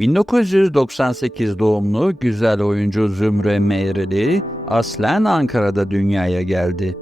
1998 doğumlu güzel oyuncu Zümre Meyreli aslen Ankara'da dünyaya geldi.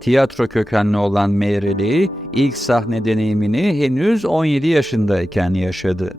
Tiyatro kökenli olan Meyreli ilk sahne deneyimini henüz 17 yaşındayken yaşadı.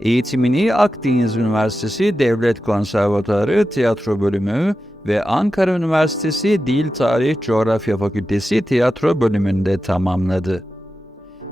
Eğitimini Akdeniz Üniversitesi Devlet Konservatuarı Tiyatro Bölümü ve Ankara Üniversitesi Dil Tarih Coğrafya Fakültesi Tiyatro Bölümünde tamamladı.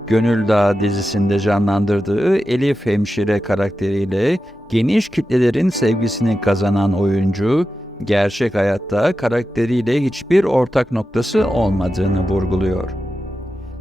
Gönül Dağı dizisinde canlandırdığı Elif Hemşire karakteriyle geniş kitlelerin sevgisini kazanan oyuncu, gerçek hayatta karakteriyle hiçbir ortak noktası olmadığını vurguluyor.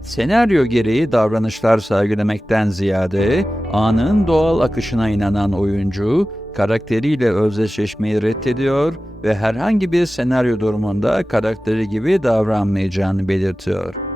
Senaryo gereği davranışlar sergilemekten ziyade anın doğal akışına inanan oyuncu, karakteriyle özdeşleşmeyi reddediyor ve herhangi bir senaryo durumunda karakteri gibi davranmayacağını belirtiyor.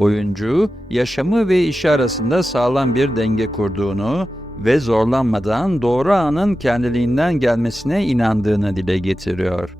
Oyuncu, yaşamı ve işi arasında sağlam bir denge kurduğunu ve zorlanmadan doğru anın kendiliğinden gelmesine inandığını dile getiriyor.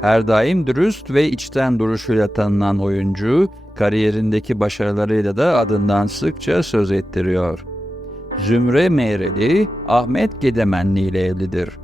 Her daim dürüst ve içten duruşuyla tanınan oyuncu, kariyerindeki başarılarıyla da adından sıkça söz ettiriyor. Zümre Meyreli, Ahmet Gedemenli ile evlidir.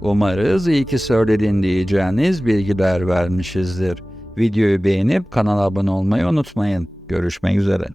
Umarız iyi ki söyledin diyeceğiniz bilgiler vermişizdir. Videoyu beğenip kanala abone olmayı unutmayın. Görüşmek üzere.